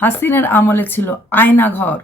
হাসিনার আমলে ছিল আয়না ঘর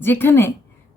যেখানে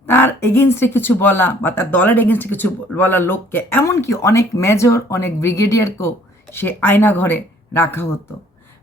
তার এগেনস্টে কিছু বলা বা তার দলের এগেনস্টে কিছু বলা লোককে, এমনকি অনেক মেজর অনেক ব্রিগেডিয়ারকেও সে আয়না ঘরে রাখা হতো।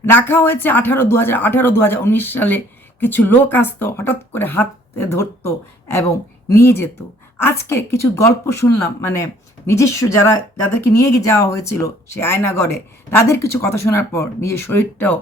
রাখা হয়েছে আঠারো দু হাজার আঠারো দু হাজার উনিশ সালে কিছু লোক আসতো, হঠাৎ করে হাতে ধরতো এবং নিয়ে যেত। আজকে কিছু গল্প শুনলাম মানে নিজস্ব যারা, যাদেরকে নিয়ে গিয়ে যাওয়া হয়েছিল সে আয়নাগরে তাদের কিছু কথা শোনার পর নিজের শরীরটাও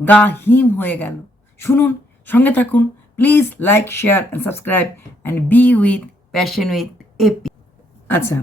গা হিম হয়ে গেল। শুনুন, সঙ্গে থাকুন। Please like share and subscribe and be with passion with AP আচ্ছা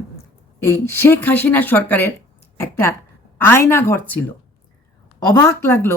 এই শেখ হাসিনা সরকারের একটা আয়না ঘর ছিল। অবাক লাগল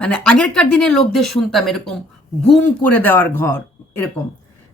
মানে আগেরকার দিনে লোকদের শুনতাম এরকম গুম করে দেওয়ার ঘর, এরকম।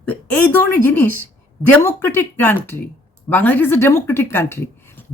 তো এই ধরনের জিনিস democratic country Bangladesh is a democratic country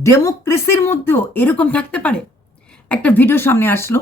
ডেমোক্রেসির মধ্যেও এরকম থাকতে পারে? একটা ভিডিও সামনে আসলো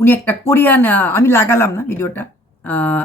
উনি একটা কোরিয়ান আমি লাগালাম না ভিডিওটা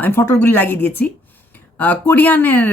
আমি ফটোগুলি লাগিয়ে দিয়েছি। কোরিয়ানের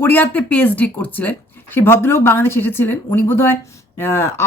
কোরিয়াতে পিএইচডি করছিলেন সেই ভদ্রলোক বাংলাদেশে এসেছিলেন, উনি বোধহয়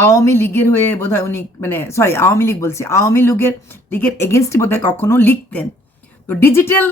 আওয়ামী লীগের হয়ে বোধহয় উনি মানে সরি আওয়ামী লীগ বলছি, আওয়ামী লীগের লীগের এগেনস্টে বোধহয় কখনো লিখতেন। তো ডিজিটাল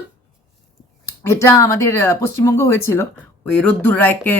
এটা আমাদের পশ্চিমবঙ্গ হয়েছিল, ওই রদ্দুর রায়কে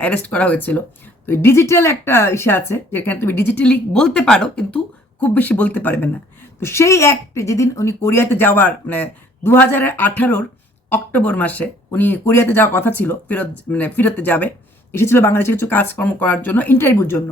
অ্যারেস্ট করা হয়েছিল। তো ডিজিটাল একটা ইসে আছে, যেখানে তুমি ডিজিটালি বলতে পারো, কিন্তু খুব বেশি বলতে পারবে না। তো সেই অ্যাক্ট যেদিন উনি কোরিয়াতে যাওয়ার মানে দু হাজার আঠারোর অক্টোবর মাসে উনি কোরিয়াতে যাওয়ার কথা ছিল, ফেরত মানে ফেরতে যাবে। এসেছিল বাংলাদেশে কিছু কাজকর্ম করার জন্য ইন্টারভিউর জন্য।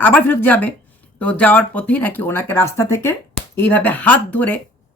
আবার ফেরত যাবে। তো যাওয়ার পথেই নাকি ওনাকে রাস্তা থেকে এইভাবে হাত ধরে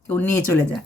কেউ নিয়ে চলে যায়।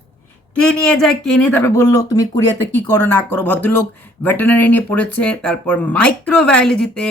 কে নিয়ে যায়, কে নিয়ে, তারপরে বলল, তুমি কোরিয়াতে কি করো, না করো? ভদ্রলোক ভেটেনারি নিয়ে পড়েছে, তারপর মাইক্রোবায়োলজিতে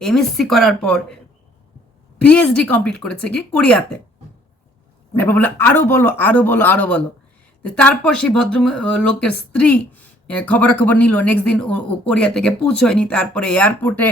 এমএসসি করার পর পিএইচডি কমপ্লিট করেছে কি কোরিয়াতে। তারপর বলল আরও বলো আরও বলো আরও বলো। তারপর সেই ভদ্র লোকের স্ত্রী খবরাখবর নিল। নেক্সট দিন ও কোরিয়া থেকে পৌঁছয়নি। তারপরে এয়ারপোর্টে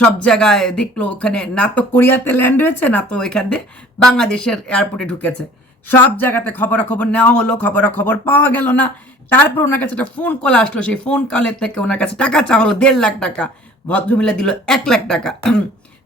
সব জায়গায় দেখল, ওখানে না তো কোরিয়াতে ল্যান্ড হয়েছে না তো এখান দিয়ে বাংলাদেশের এয়ারপোর্টে ঢুকেছে। সব জায়গাতে খবরাখবর নেওয়া হলো, খবরাখবর পাওয়া গেল না। তারপর ওনার কাছে একটা ফোন কল আসলো। সেই ফোন কলের থেকে ওনার কাছে টাকা চাওয়া হলো, দেড় লাখ টাকা। ভদ্রমিলা দিল এক লাখ টাকা।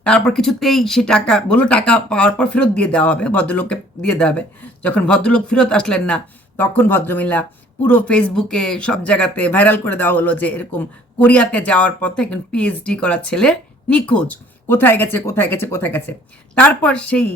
তারপর কিছুতেই সে টাকা বলল, টাকা পাওয়ার পর ফেরত দিয়ে দেওয়া হবে, ভদ্রলোককে দিয়ে দেওয়া হবে। যখন ভদ্রলোক ফেরত আসলেন না, তখন ভদ্রমিলা পুরো ফেসবুকে সব জায়গাতে ভাইরাল করে দেওয়া হলো যে এরকম কোরিয়াতে যাওয়ার পথে একজন পিএইচডি করা ছেলে নিখোঁজ। কোথায় গেছে কোথায় গেছে কোথায় গেছে? তারপর সেই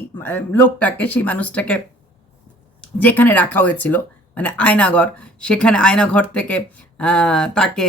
লোকটাকে, সেই মানুষটাকে যেখানে রাখা হয়েছিল মানে আয়নাঘর, সেখানে আয়নাঘর থেকে তাকে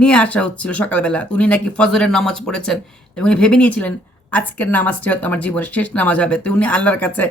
নিয়ে আসা হচ্ছিল সকালবেলা। উনি নাকি ফজরের নামাজ পড়েছেন এবং উনি ভেবে নিয়েছিলেন আজকের নামাজটি হয়তো আমার জীবনের শেষ নামাজ হবে। তো উনি আল্লাহর কাছে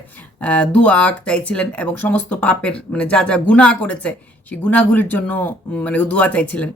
দুয়া চাইছিলেন এবং সমস্ত পাপের মানে যা যা গুনাহ করেছে, সেই গুনাহগুলির জন্য মানে দুয়া চাইছিলেন।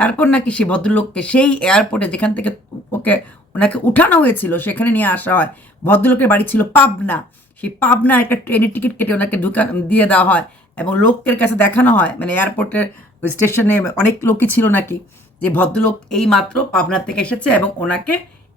তারপর নাকি সেই ভদ্রলোককে সেই এয়ারপোর্টে যেখান থেকে ওকে, ওনাকে উঠানো হয়েছিল, সেখানে নিয়ে আসা হয়। ভদ্রলোকের বাড়ি ছিল পাবনা। সেই পাবনা একটা ট্রেনের টিকিট কেটে ওনাকে ঢুকা, দিয়ে দেওয়া হয় এবং লোকের কাছে দেখানো হয়। মানে এয়ারপোর্টের স্টেশনে অনেক লোকই ছিল নাকি, যে ভদ্রলোক এই মাত্র পাবনা থেকে এসেছে এবং ওনাকে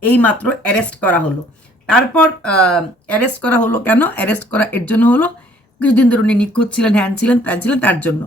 এই মাত্র অ্যারেস্ট করা হলো। তারপর অ্যারেস্ট করা হলো কেন? অ্যারেস্ট করা এর জন্য হলো কিছুদিন ধরে উনি নিখোঁজ ছিলেন, হ্যান ছিলেন, ত্যান ছিলেন, তার জন্য।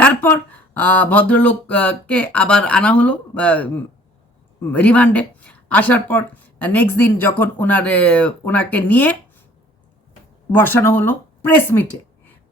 তারপর ভদ্রলোককে আবার আনা হলো রিমান্ডে। আসার পর নেক্সট দিন যখন ওনার ওনাকে নিয়ে বসানো হলো প্রেস মিটে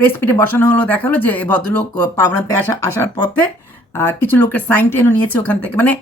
প্রেস মিটে বসানো হলো, দেখাল যে ভদ্রলোক পাবনাতে আসা আসার পথে কিছু লোকের সাইন টেনও নিয়েছে ওখান থেকে। মানে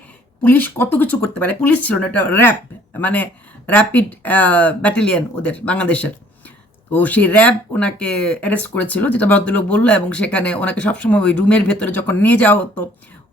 পুলিশ কত কিছু করতে পারে? পুলিশ ছিল না, এটা র্যাব মানে র্যাপিড ব্যাটালিয়ন ওদের, বাংলাদেশের। তো সেই র্যাব ওনাকে অ্যারেস্ট করেছিল, যেটা ভদ্রলোক বলল, এবং সেখানে ওনাকে সবসময় ওই রুমের ভেতরে যখন নিয়ে যাওয়া হতো,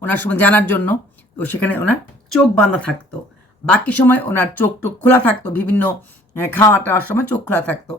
ওনার সময় জানার জন্য, তো সেখানে ওনার চোখ বাঁধা থাকতো। বাকি সময় ওনার চোখ টোক খোলা থাকতো, বিভিন্ন খাওয়া টাওয়ার সময় চোখ খোলা থাকতো।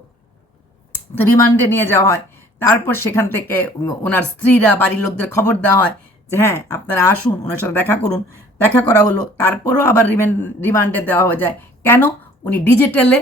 তো রিমান্ডে নিয়ে যাওয়া হয়। তারপর সেখান থেকে ওনার স্ত্রীরা, বাড়ির লোকদের খবর দেওয়া হয় যে হ্যাঁ আপনারা আসুন, ওনার সাথে দেখা করুন। দেখা করা হলো, তারপরও আবার রিমান্ড রিমান্ডে দেওয়া হয়ে যায়। কেন? উনি ডিজিটালে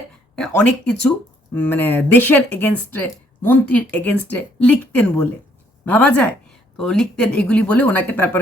অনেক কিছু মানে দেশের এগেনস্টে, মন্ত্রীর এগেনস্টে লিখতেন বলে। ভাবা যায়? তো লিখতেন এগুলি বলে ওনাকে তারপর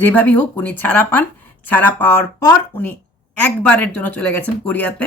যেভাবেই হোক উনি ছাড়া পান। ছাড়া পাওয়ার পর উনি একবারের জন্য চলে গেছেন কোরিয়াতে।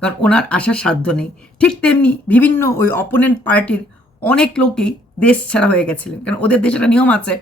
কারণ ওনার আসার সাধ্য নেই। ঠিক তেমনি বিভিন্ন ওই অপোনেন্ট পার্টির অনেক লোকই দেশ ছাড়া হয়ে গেছিলেন। কারণ ওদের দেশে একটা নিয়ম আছে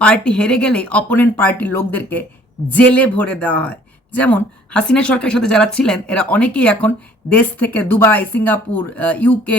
পার্টি হেরে গেলেই অপোনেন্ট পার্টির লোকদেরকে জেলে ভরে দেওয়া হয়। যেমন হাসিনা সরকারের সাথে যারা ছিলেন, এরা অনেকেই এখন দেশ থেকে দুবাই, সিঙ্গাপুর ইউকে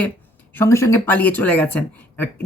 সঙ্গে সঙ্গে পালিয়ে চলে গেছেন।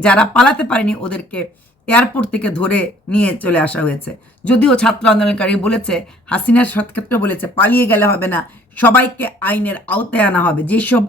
যারা পালাতে পারেনি, ওদেরকে এয়ারপোর্ট থেকে ধরে নিয়ে চলে আসা হয়েছে। যদিও ছাত্র আন্দোলনকারী বলেছে হাসিনার সৎক্ষেত্রে বলেছে, পালিয়ে গেলে হবে না। সবাইকে আইনের আওতায় আনা হবে। যেসব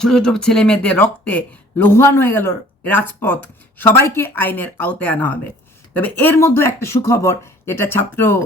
ছোট ছোট ছেলে মেয়েদের রক্তে লোহান হয়ে গেল রাজপথ, সবাইকে আইনের আওতায় আনা হবে। তবে এর মধ্যে একটা সুখবর যেটা ছাত্র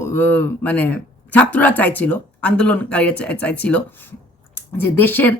মানে ছাত্ররা চাইছিল, আন্দোলনকারীরা চাই- চাইছিল যে দেশের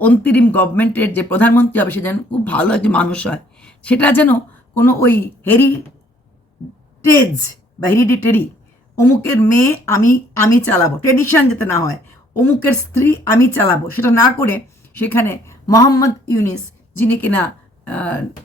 অন্তরিম গভর্নমেন্টের যে প্রধানমন্ত্রী হবে সে যেন খুব ভালো একজন মানুষ হয়। সেটা যেন কোনো ওই হেরিটেজ বা হেরিডিটারি অমুকের মেয়ে আমি আমি চালাবো ট্রেডিশন যাতে না হয়, অমুকের স্ত্রী আমি চালাবো, সেটা না করে সেখানে মোহাম্মদ ইউনিস, যিনি কিনা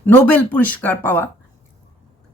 নোবেল পুরস্কার পাওয়া,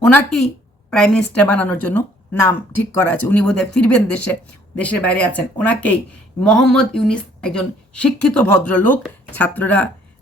ওনাকেই প্রাইম মিনিস্টার বানানোর জন্য নাম ঠিক করা আছে। উনি বোধহয় ফিরবেন দেশে, দেশের বাইরে আছেন। ওনাকেই মোহাম্মদ ইউনিস একজন শিক্ষিত ভদ্রলোক, ছাত্ররা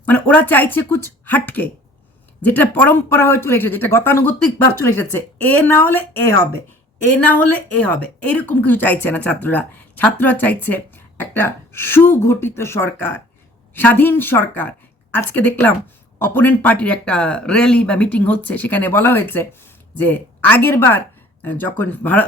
মানে ওরা চাইছে কুছ হাটকে। যেটা পরম্পরা হয়ে চলে এসেছে, যেটা গতানুগতিকভাবে চলে এসেছে। এ না হলে এ হবে, এ না হলে এ হবে, এরকম কিছু চাইছে না ছাত্ররা। ছাত্ররা চাইছে একটা সুগঠিত সরকার, স্বাধীন সরকার। আজকে দেখলাম অপোনেন্ট পার্টির একটা র্যালি বা মিটিং হচ্ছে, সেখানে বলা হয়েছে যে আগের বার যখন ভারত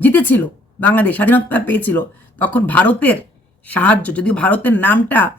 জিতেছিল, বাংলাদেশ স্বাধীনতা পেয়েছিল, তখন ভারতের সাহায্য, যদিও ভারতের নামটা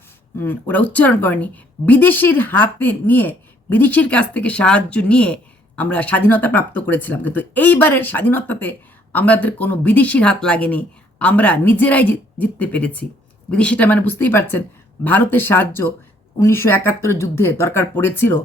ওরা উচ্চারণ করেনি, বিদেশির হাতে নিয়ে, বিদেশির কাছ থেকে সাহায্য নিয়ে আমরা স্বাধীনতা প্রাপ্ত করেছিলাম। কিন্তু এইবারের স্বাধীনতাতে আমাদের কোনো বিদেশির হাত লাগেনি, আমরা নিজেরাই জিত- জিততে পেরেছি। বিদেশিটা মানে বুঝতেই পারছেন, ভারতের সাহায্য উনিশশো একাত্তরের যুদ্ধে দরকার পড়েছিল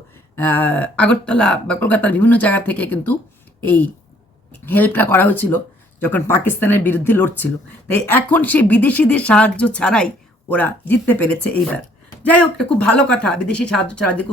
আগরতলা বা কলকাতার বিভিন্ন জায়গা থেকে কিন্তু এই হেল্পটা করা হয়েছিল যখন পাকিস্তানের বিরুদ্ধে লড়ছিল। তাই এখন সেই বিদেশিদের সাহায্য ছাড়াই ওরা জিততে পেরেছে এইবার। যাই হোক খুব ভালো কথা। বিদেশি সাহায্য ছাড়া যে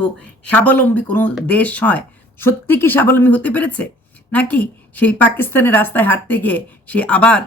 স্বাবলম্বী কোনো দেশ হয়, সত্যি কি স্বাবলম্বী হতে পেরেছে? নাকি সেই পাকিস্তানের রাস্তায় হাঁটতে গিয়ে সে আবার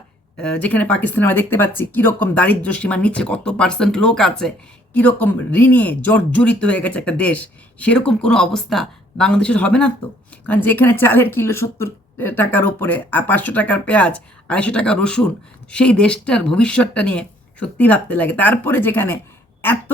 যেখানে পাকিস্তানে আমরা দেখতে পাচ্ছি কীরকম দারিদ্র্য সীমার নিচে কত পার্সেন্ট লোক আছে, কীরকম ঋণে জর্জরিত হয়ে গেছে একটা দেশ, সেরকম কোনো অবস্থা বাংলাদেশের হবে না তো? কারণ যেখানে চালের কিলো সত্তর টাকার ওপরে আর পাঁচশো টাকার পেঁয়াজ, আড়াইশো টাকা রসুন, সেই দেশটার ভবিষ্যৎটা নিয়ে সত্যি ভাবতে লাগে। তারপরে যেখানে এত,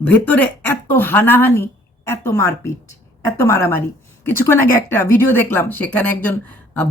ভেতরে এত হানাহানি, এত মারপিট, এত মারামারি। কিছুক্ষণ আগে একটা ভিডিও দেখলাম, সেখানে একজন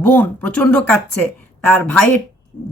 বোন প্রচণ্ড কাঁদছে, তার ভাইয়ের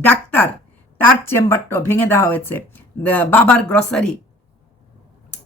ডাক্তার, তার চেম্বারটা ভেঙে দেওয়া হয়েছে। বাবার গ্রসারি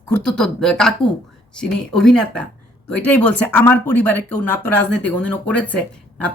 খুর্তুতো কাকু তিনি অভিনেতা, তো এটাই বলছে, আমার পরিবারের কেউ না তো রাজনীতি কোনদিনও করেছে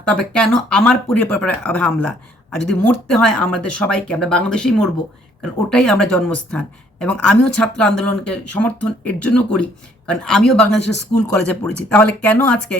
তবে কেন আমার পরিবারের উপরে হামলা? আর যদি মরতে হয় আমাদের সবাইকে, আমরা বাংলাদেশেই মরবো, কারণ ওটাই আমরা জন্মস্থান। এবং আমিও ছাত্র আন্দোলনকে সমর্থন এর জন্য করি, কারণ আমিও বাংলাদেশের স্কুল কলেজে পড়েছি। তাহলে কেন আজকে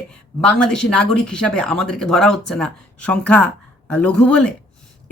বাংলাদেশি নাগরিক হিসাবে আমাদেরকে ধরা হচ্ছে না? সংখ্যা লঘু বলে?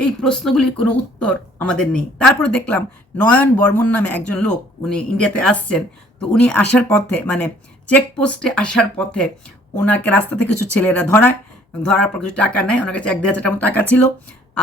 এই প্রশ্নগুলির কোনো উত্তর আমাদের নেই। তারপরে দেখলাম নয়ন বর্মন নামে একজন লোক, উনি ইন্ডিয়াতে আসছেন। তো উনি আসার পথে মানে চেকপোস্টে আসার পথে ওনাকে রাস্তা থেকে কিছু ছেলেরা ধরায়। ধরার পর কিছু টাকা নেয়, ওনার কাছে এক দেড় হাজার টাকা ছিল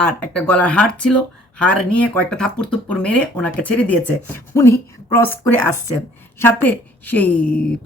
আর একটা গলার হার ছিল। হার নিয়ে কয়েকটা থাপ্পড় তুপ্পড় মেরে ওনাকে ছেড়ে দিয়েছে। উনি ক্রস করে আসছেন। সাথে সেই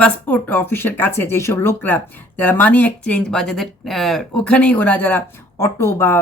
পাসপোর্ট অফিসের কাছে যেসব লোকরা, যারা মানি এক্সচেঞ্জ বা যাদের ওখানেই ওরা যারা অটো বা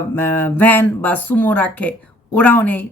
ভ্যান বা সুমো রাখে, ওরাও নেই।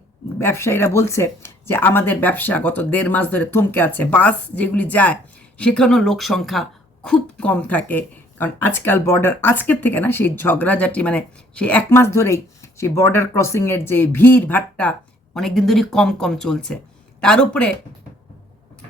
ব্যবসায়ীরা বলছে যে আমাদের ব্যবসা গত দেড় মাস ধরে থমকে আছে। বাস যেগুলি যায়, সেখানেও লোক সংখ্যা খুব কম থাকে। কারণ আজকাল বর্ডার আজকের থেকে না সেই ঝগড়াঝাটি মানে সেই এক মাস ধরেই সেই বর্ডার ক্রসিংয়ের যে ভিড় ভাট্টা অনেক দিন ধরেই কম কম চলছে। তার উপরে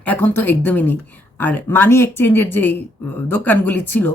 এখন তো একদমই নেই। আর মানি এক্সচেঞ্জের যেই দোকানগুলি ছিল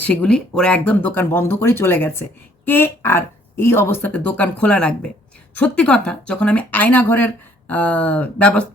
সেগুলি ওরা একদম দোকান বন্ধ করে চলে গেছে। কে আর এই অবস্থাতে দোকান খোলা রাখবে? সত্যি কথা যখন আমি আয়না ঘরের আহ, ব্যাপার-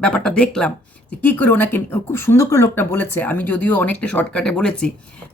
ব্যাপারটা দেখলাম যে কী করে ওনাকে, খুব সুন্দর করে লোকটা বলেছে। আমি যদিও অনেকটা শর্টকাটে বলেছি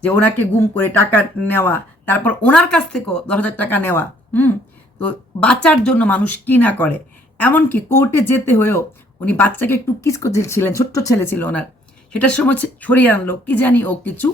যে ওনাকে গুম করে টাকা নেওয়া, তারপর ওনার কাছ থেকেও দশ হাজার টাকা নেওয়া, হুম? তো বাচ্চার জন্য মানুষ কী না করে? এমনকি কোর্টে যেতে হয়েও উনি বাচ্চাকে একটু কিস করছিলেন ছোট্ট ছেলে ছিল ওনার। সেটার সময় সরিয়ে আনলো, কি জানি ও কিছু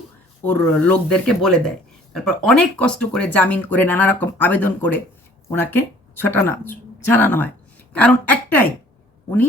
ওর লোকদেরকে বলে দেয়। তারপর অনেক কষ্ট করে জামিন করে, নানা রকম আবেদন করে ওনাকে ছটানো, ছাড়ানো হয়। কারণ একটাই উনি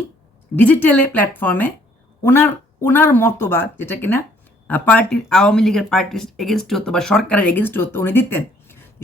ডিজিটালে প্ল্যাটফর্মে ওনার ওনার মতবাদ যেটা কিনা পার্টির আওয়ামী লীগের পার্টির এগেনস্টে হতো বা সরকারের এগেনস্টে হতো, উনি দিতেন।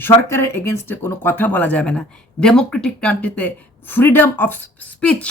সরকারের এগেনস্টে কোনো কথা বলা যাবে না। ডেমোক্রেটিক কান্ট্রিতে freedom of speech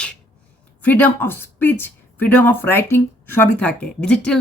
freedom of speech freedom of writing সবই থাকে। ডিজিটাল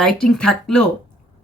রাইটিং থাকলেও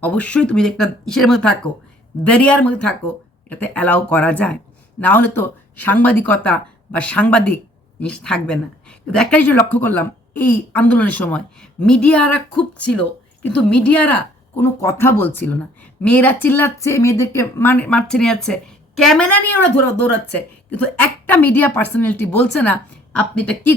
অবশ্যই তুমি একটা ইসের মধ্যে থাকো দরিয়ার মধ্যে থাকো, এটাতে অ্যালাউ করা যায়। না হলে তো সাংবাদিকতা বা সাংবাদিক জিনিস থাকবে না। কিন্তু একটা জিনিস লক্ষ্য করলাম, এই আন্দোলনের সময় মিডিয়ারা খুব ছিল, কিন্তু মিডিয়ারা কোনো কথা বলছিল না। মেয়েরা চিল্লাচ্ছে, মেয়েদেরকে মানে মারছে, নিয়ে যাচ্ছে। ক্যামেরা নিয়ে ওরা ধরা, দৌড়াচ্ছে। কিন্তু একটা মিডিয়া পার্সোনালিটি বলছে না, আপনি এটা কী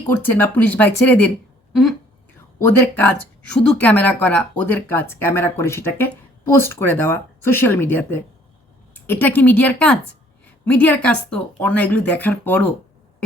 করছেন বা পুলিশ ভাই ছেড়ে দিন। ওদের কাজ শুধু ক্যামেরা করা, ওদের কাজ ক্যামেরা করে সেটাকে পোস্ট করে দেওয়া সোশ্যাল মিডিয়াতে। এটা কি মিডিয়ার কাজ? মিডিয়ার কাজ তো অন্য এগুলো দেখার পরও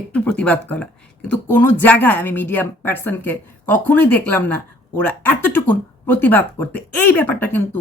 একটু প্রতিবাদ করা। কিন্তু কোনো জায়গায় আমি মিডিয়া পার্সনকে কখনোই দেখলাম না, ওরা এতটুকুন প্রতিবাদ করতে। এই ব্যাপারটা কিন্তু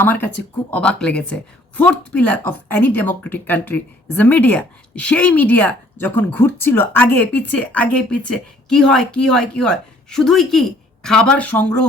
আমার কাছে খুব অবাক লেগেছে। Fourth pillar of any democratic country is a media সেই মিডিয়া যখন ঘুরছিল, আগে পিছে আগে পিছে, কি হয় কি হয় কি হয়, শুধুই কি খাবার সংগ্রহ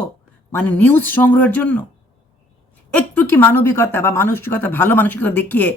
মানে নিউজ সংগ্রহের জন্য? একটু কি মানবিকতা বা মানসিকতা, ভালো মানসিকতা দেখিয়ে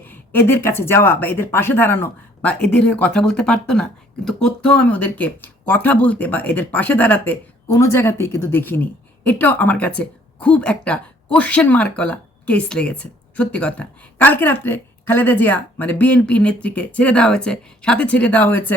এদের কাছে যাওয়া বা এদের পাশে দাঁড়ানো বা এদের হয়ে কথা বলতে পারতো না, কিন্তু কোথাও আমি ওদেরকে কথা বলতে বা এদের পাশে দাঁড়াতে কোনো জায়গাতেই কিন্তু দেখিনি। এটাও আমার কাছে খুব একটা কোশ্চেন মার্কলা কেস লেগেছে, সত্যি কথা। কালকে রাত্রে খালেদা জিয়া মানে বিএনপি নেত্রীকে ছেড়ে দেওয়া হয়েছে, সাথে ছেড়ে দেওয়া হয়েছে।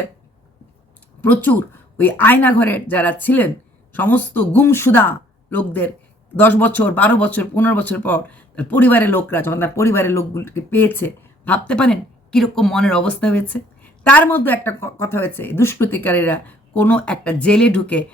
প্রচুর ওই আয়নাঘরের যারা ছিলেন, সমস্ত গুমসুদা লোকদের দশ বছর, বারো বছর, পনেরো বছর পর তার পরিবারের লোকরা, যখন তার পরিবারের লোকগুলোকে পেয়েছে, ভাবতে পারেন কীরকম মনের অবস্থা হয়েছে? তার মধ্যে একটা কথা হয়েছে, দুষ্কৃতিকারীরা কোনো একটা জেলে ঢুকে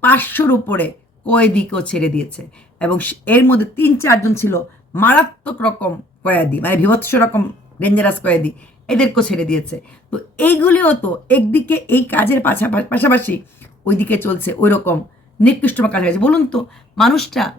পাঁচশোর উপরে কয়েদিকেও ছেড়ে দিয়েছে এবং এর মধ্যে তিন চারজন ছিল মারাত্মক রকম কয়েদি মানে বিভৎস রকম ডেঞ্জারাস কয়েদি, এদেরকেও ছেড়ে দিয়েছে। তো এইগুলিও তো একদিকে এই কাজের পাশাপা- পাশাপাশি ওইদিকে চলছে ওই রকম নিকৃষ্টমা কাজ হয়েছে। বলুন তো, মানুষটা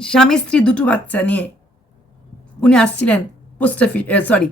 স্বামী স্ত্রী দুটো বাচ্চা নিয়ে উনি আসছিলেন পোস্ট অফিস সরি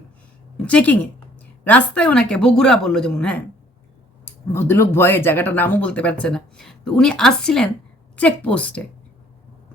চেকিংয়ে রাস্তায় ওনাকে বগুড়া বলল যেমন হ্যাঁ ভদ্রলোক ভয়ে, জায়গাটার নামও বলতে পারছে না। তো উনি আসছিলেন চেকপোস্টে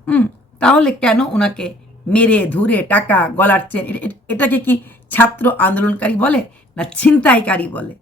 হুম, তাহলে কেন ওনাকে মেরে, ধরে, টাকা, গলার চেন এটাকে কি ছাত্র আন্দোলনকারী বলে না ছিনতাইকারী বলে?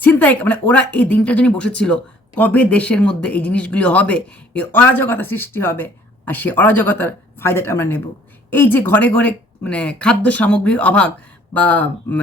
ছিনতাই মানে ওরা এই দিনটার জন্য বসেছিল, কবে দেশের মধ্যে এই জিনিসগুলি হবে এই অরাজকতা সৃষ্টি হবে, আর সেই অরাজকতার ফায়দাটা আমরা নেব। এই যে ঘরে ঘরে মানে খাদ্য সামগ্রীর অভাব বা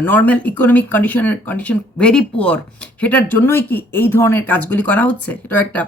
নর্মাল ইকোনমিক কন্ডিশনের কন্ডিশন ভেরি পুয়ার সেটার জন্যই কি এই ধরনের কাজগুলি করা হচ্ছে? সেটাও একটা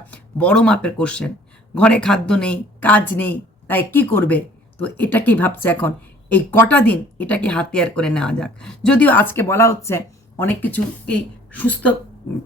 বড় মাপের কোশ্চেন ঘরে খাদ্য নেই, কাজ নেই, তাই কি করবে? তো এটাকেই ভাবছে এখন? এই কটা দিন এটাকে হাতিয়ার করে নেওয়া যাক। যদিও আজকে বলা হচ্ছে অনেক কিছুকেই সুস্থ,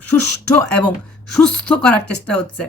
সুষ্ঠু এবং সুস্থ করার চেষ্টা হচ্ছে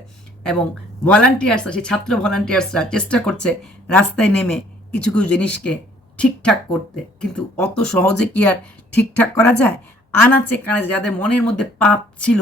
এবং ভলান্টিয়ার্সরা সেই ছাত্র ভলান্টিয়ার্সরা চেষ্টা করছে রাস্তায় নেমে কিছু কিছু জিনিসকে ঠিকঠাক করতে। কিন্তু অত সহজে কি আর ঠিকঠাক করা যায়? আনাচে কানাচে যাদের মনের মধ্যে পাপ ছিল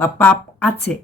বা পাপ আছে,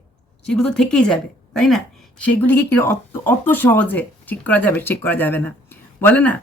সেগুলো থেকেই যাবে, তাই না? সেগুলিকে কি অত অত সহজে ঠিক করা যাবে, ঠিক করা যাবে না। বলে না?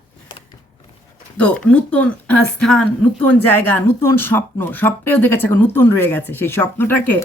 তো নতুন স্থান, নতুন জায়গা, নতুন স্বপ্ন, স্বপ্নে ওদের কাছে এখন নতুন রয়ে গেছে। সেই স্বপ্নটাকে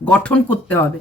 গঠন করতে হবে।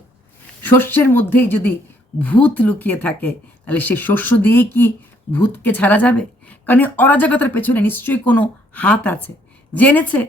শস্যের মধ্যেই যদি ভূত লুকিয়ে থাকে, তাহলে সেই শস্য দিয়ে কি ভূতকে ছাড়া যাবে? কারণ অরাজকতার পেছনে নিশ্চয়ই কোনো হাত আছে। জেনেছে,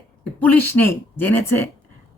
পুলিশ নেই, জেনেছে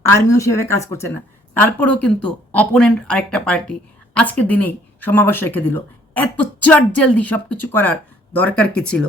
আর্মিও সেভাবে কাজ করছে না। তারপরেও কিন্তু অপোনেন্ট আরেকটা পার্টি আজকের দিনেই সমাবেশ রেখে দিল। এত চট জলদি সব কিছু করার দরকার কি ছিল?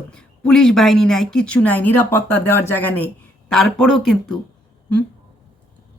পুলিশ বাহিনী নাই, কিছু নাই, নিরাপত্তা দেওয়ার জায়গা নেই। তারপরেও কিন্তু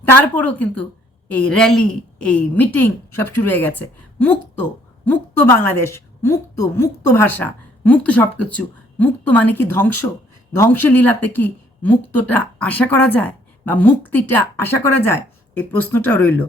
তারপরেও কিন্তু এই র্যালি এই মিটিং সব শুরু হয়ে গেছে। মুক্ত মুক্ত বাংলাদেশ, মুক্ত মুক্ত ভাষা, মুক্ত সব কিছু মুক্ত মানে কি ধ্বংস? ধ্বংসলীলাতে কি মুক্তটা আশা করা যায় বা মুক্তিটা আশা করা যায়? এই প্রশ্নটাও রইল।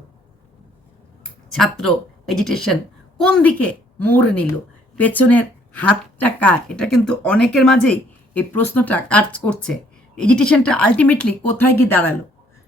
ছাত্র এজিটেশন কোন দিকে মোড় নিল? পেছনের হাতটা কার? এটা কিন্তু অনেকের মাঝেই এই প্রশ্নটা কাজ করছে। এজিটেশনটা আলটিমেটলি কোথায় গিয়ে দাঁড়াল?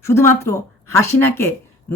শুধুমাত্র হাসিনাকে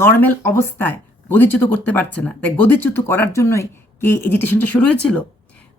নর্মাল অবস্থায় গদিচ্যুত করতে পারছে না। তাই গদিচ্যুত করার জন্যই কি এজিটেশনটা শুরু হয়েছিল?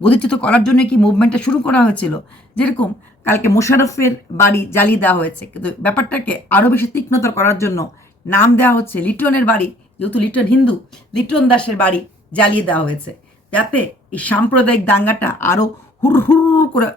গদিচ্যুত করার জন্য কি মুভমেন্টটা শুরু করা হয়েছিল? যেরকম কালকে মোশারফের বাড়ি জ্বালিয়ে দেওয়া হয়েছে। কিন্তু ব্যাপারটাকে আরও বেশি তীক্ষ্ণতর করার জন্য নাম দেওয়া হচ্ছে লিটনের বাড়ি। যেহেতু লিটন হিন্দু, লিটন দাসের বাড়ি জ্বালিয়ে দেওয়া হয়েছে। যাতে এই সাম্প্রদায়িক দাঙ্গাটা আরও হুর হুর করে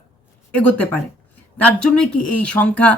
এগোতে পারে। তার জন্যই কি এই সংখ্যা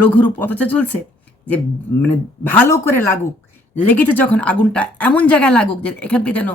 লঘুরূপ অথচা চলছে? যে মানে ভালো করে লাগুক লেগেছে যখন আগুনটা এমন জায়গায় লাগুক যে এখান থেকে যেন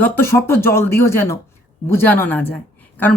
যত শত জল দিয়েও যেন বুঝানো না যায়। কারণ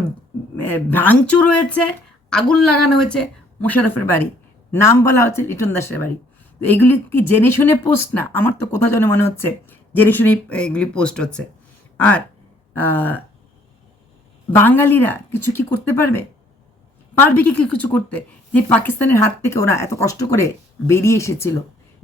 ভাঙচুর হয়েছে, আগুন লাগানো হয়েছে মোশারফের বাড়ি। নাম বলা হচ্ছে লিটন দাসের বাড়ি। তো এগুলি কি জেনে শুনে পোস্ট? না, আমার তো কোথাও যেন মনে হচ্ছে জেনে শুনেই এগুলি পোস্ট হচ্ছে। আর বাঙালিরা কিছু কি করতে পারবে? পারবে কি কিছু করতে? যে পাকিস্তানের হাত থেকে ওরা এত কষ্ট করে বেরিয়ে এসেছিল।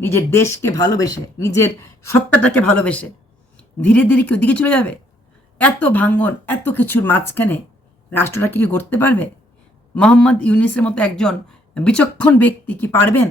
নিজের দেশকে ভালোবেসে, নিজের সত্তাটাকে ভালোবেসে ধীরে ধীরে কি ওদিকে চলে যাবে? এত ভাঙ্গন, এত কিছুর মাঝখানে রাষ্ট্রটাকে কি করতে পারবে? মোহাম্মদ ইউনিসের মতো একজন বিচক্ষণ ব্যক্তি কি পারবেন?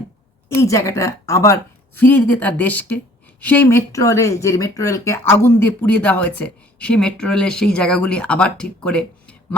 এই জায়গাটা আবার ফিরিয়ে দিতে তার দেশকে? সেই মেট্রো রেল যে মেট্রো রেলকে আগুন দিয়ে পুড়িয়ে দেওয়া হয়েছে, সেই মেট্রো রেলের সেই জায়গাগুলি আবার ঠিক করে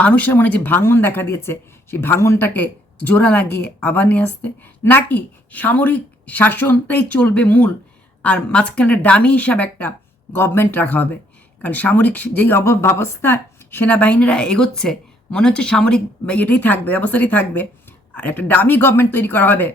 মানুষের মনে যে ভাঙন দেখা দিয়েছে, সেই ভাঙনটাকে জোড়া লাগিয়ে আবার নিয়ে আসতে? নাকি সামরিক শাসনটাই চলবে মূল আর মাঝখানে ডামি হিসাবে একটা গভর্নমেন্ট রাখা হবে। কারণ সামরিক যেই অব- ব্যবস্থা সেনাবাহিনীরা এগোচ্ছে, মনে হচ্ছে সামরিক এটাই থাকবে, ব্যবস্থাটাই থাকবে। আর একটা ডামি গভর্নমেন্ট তৈরি করা হবে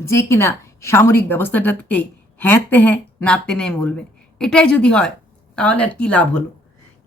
যে কিনা সামরিক ব্যবস্থাটাকেই হ্যাঁতে হ্যাঁ নাতে নেই বলবে। এটাই যদি হয়, তাহলে আর কী লাভ হলো?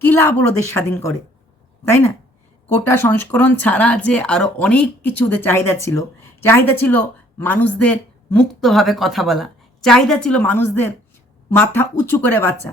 কী লাভ হলো দেশ স্বাধীন করে? তাই না? কোটা সংস্করণ ছাড়া যে আরও অনেক কিছু ওদের চাহিদা ছিল। চাহিদা ছিল মানুষদের মুক্তভাবে কথা বলা। চাহিদা ছিল মানুষদের মাথা উঁচু করে বাঁচা।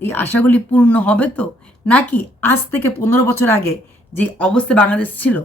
এই আশাগুলি পূর্ণ হবে তো? নাকি আজ থেকে পনেরো বছর আগে যে অবস্থা বাংলাদেশ ছিল,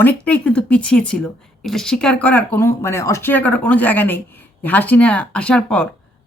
অনেকটাই কিন্তু পিছিয়ে ছিল। এটা স্বীকার করার কোনো মানে অস্বীকার করার কোনো জায়গা নেই। হাসিনা আসার পর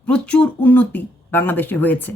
প্রচুর উন্নতি বাংলাদেশে হয়েছে।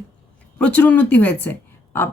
প্রচুর উন্নতি হয়েছে।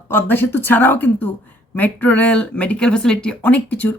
পদ্মা সেতু ছাড়াও কিন্তু মেট্রো রেল, মেডিকেল ফ্যাসিলিটি অনেক কিছুর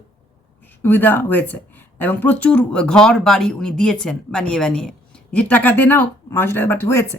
সুবিধা হয়েছে। এবং প্রচুর ঘর, বাড়ি উনি দিয়েছেন বানিয়ে বানিয়ে। যে টাকা দিয়ে নাও মানুষের বাট হয়েছে।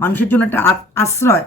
মানুষের জন্য একটা আশ্রয়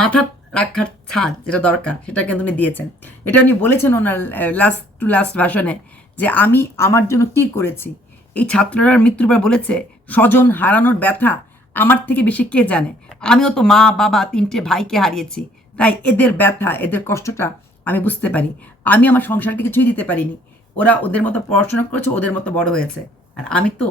মাথা রাখার ছাদ যেটা দরকার, সেটা কিন্তু উনি দিয়েছেন। এটা উনি বলেছেন ওনার লাস্ট টু লাস্ট ভাষণে যে আমি আমার জন্য কী করেছি? এই ছাত্ররা মৃত্যুর পর বলেছে, স্বজন হারানোর ব্যথা আমার থেকে বেশি কে জানে? আমিও তো মা, বাবা তিনটে ভাইকে হারিয়েছি, তাই এদের ব্যথা, এদের কষ্টটা আমি বুঝতে পারি। আমি আমার সংসারকে কিছুই দিতে পারিনি। ওরা ওদের মতো পড়াশোনা করেছে, ওদের মতো বড় হয়েছে। আর আমি তো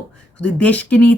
শুধু দেশকে নিয়ে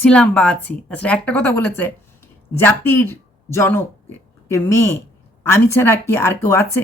ছিলাম বা আছি। তাছাড়া একটা কথা বলেছে, জাতির জনক মেয়ে, আমি ছাড়া কি আর কেউ আছে?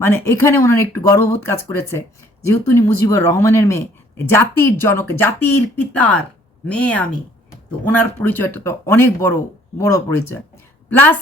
মানে এখানে ওনার একটু গর্ববোধ কাজ করেছে, যেহেতু উনি মুজিবুর রহমানের মেয়ে, জাতির জনক, জাতির পিতার মেয়ে আমি। তো ওনার পরিচয়টা তো অনেক বড় বড় পরিচয়। প্লাস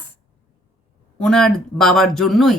ওনার বাবার জন্যই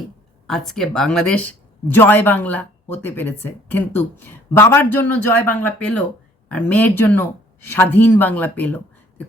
আজকে বাংলাদেশ জয় বাংলা। হতে পেরেছে। কিন্তু বাবার জন্য জয় বাংলা পেল আর মেয়ের জন্য স্বাধীন বাংলা পেল।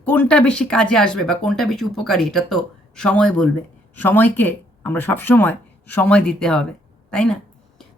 কোনটা বেশি কাজে আসবে বা কোনটা বেশি উপকারী, এটা তো সময় বলবে। সময়কে আমরা সবসময় সময় দিতে হবে, তাই না?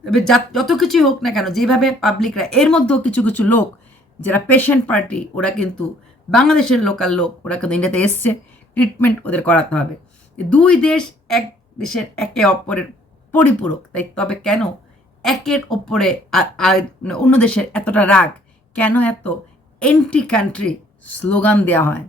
তবে যা- যত কিছুই হোক না কেন, যেভাবে পাবলিকরা, এর মধ্যেও কিছু কিছু লোক, যারা পেশেন্ট পার্টি ওরা কিন্তু বাংলাদেশের লোকাল লোক, ওরা কিন্তু ইন্ডিয়াতে এসছে ট্রিটমেন্ট ওদের করাতে হবে। দুই দেশ, এক দেশের একে অপরের পরিপূরক, তাই তবে কেন একের ওপরে অন্য দেশের এতটা রাগ, কেন এত এন্টি কান্ট্রি স্লোগান দেওয়া হয়?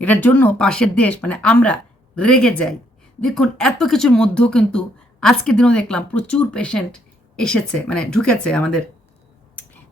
এটার জন্য পাশের দেশ মানে আমরা রেগে যাই। দেখুন, এত কিছুর মধ্যেও কিন্তু আজকের দিনেও দেখলাম প্রচুর পেশেন্ট এসেছে মানে ঢুকেছে আমাদের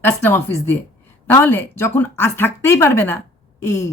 কাস্টম অফিস দিয়ে। তাহলে যখন আজ থাকতেই পারবে না এই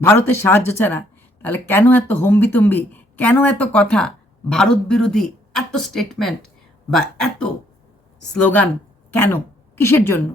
ভারতের সাহায্য ছাড়া, তাহলে কেন এত হম্বিতম্বি, কেন এত কথা ভারত বিরোধী, এত স্টেটমেন্ট বা এত স্লোগান, কেন? কিসের জন্য?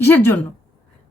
কিসের জন্য?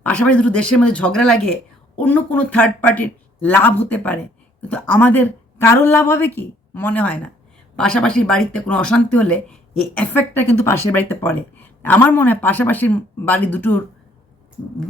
পাশাপাশি দুটো দেশের মধ্যে ঝগড়া লাগিয়ে অন্য কোনো থার্ড পার্টির লাভ হতে পারে। কিন্তু আমাদের কারোর লাভ হবে কি? মনে হয় না। পাশাপাশি বাড়িতে কোনো অশান্তি হলে এই এফেক্টটা কিন্তু পাশের বাড়িতে পড়ে। আমার মনে হয় পাশাপাশি বাড়ি দুটোর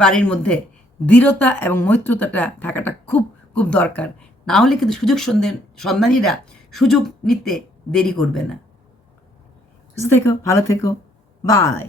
বাড়ির মধ্যে দৃঢ়তা এবং মৈত্রতাটা থাকাটা খুব খুব দরকার। না হলে কিন্তু সুযোগ সন্ধান সন্ধানীরা সুযোগ নিতে দেরি করবে না। সুস্থ থেকো ভালো থেকো। বাই